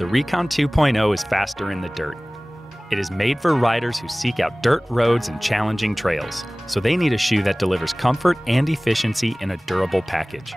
The Recon 2.0 is faster in the dirt. It is made for riders who seek out dirt roads and challenging trails, so they need a shoe that delivers comfort and efficiency in a durable package.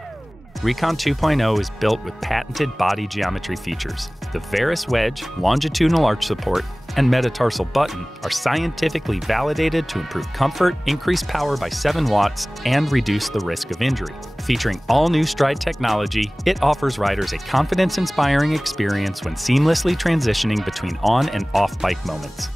Recon 2.0 is built with patented body geometry features. The Varus wedge, longitudinal arch support, and metatarsal button are scientifically validated to improve comfort, increase power by 7 watts, and reduce the risk of injury. Featuring all new Stride technology, it offers riders a confidence inspiring experience when seamlessly transitioning between on and off bike moments.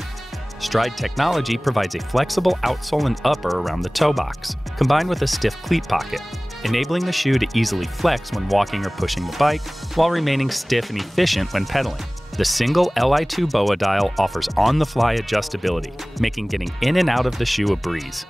Stride technology provides a flexible outsole and upper around the toe box, combined with a stiff cleat pocket, enabling the shoe to easily flex when walking or pushing the bike, while remaining stiff and efficient when pedaling. The single Li2 BOA dial offers on the fly adjustability, making getting in and out of the shoe a breeze.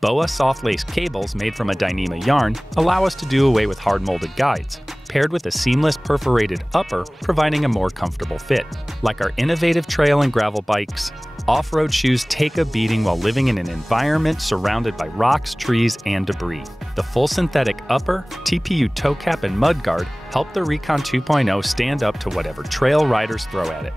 BOA soft lace cables made from a Dyneema yarn allow us to do away with hard molded guides, paired with a seamless perforated upper, providing a more comfortable fit. Like our innovative trail and gravel bikes, off road shoes take a beating while living in an environment surrounded by rocks, trees, and debris. The full synthetic upper, TPU toe cap, and mudguard help the Recon 2.0 stand up to whatever trail riders throw at it,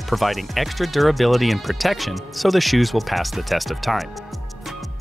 providing extra durability and protection so the shoes will pass the test of time.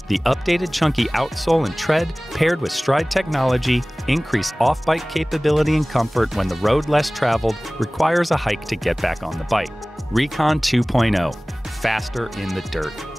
The updated chunky outsole and tread, paired with stride technology, increase off bike capability and comfort when the road less traveled requires a hike to get back on the bike. Recon 2.0 faster in the dirt.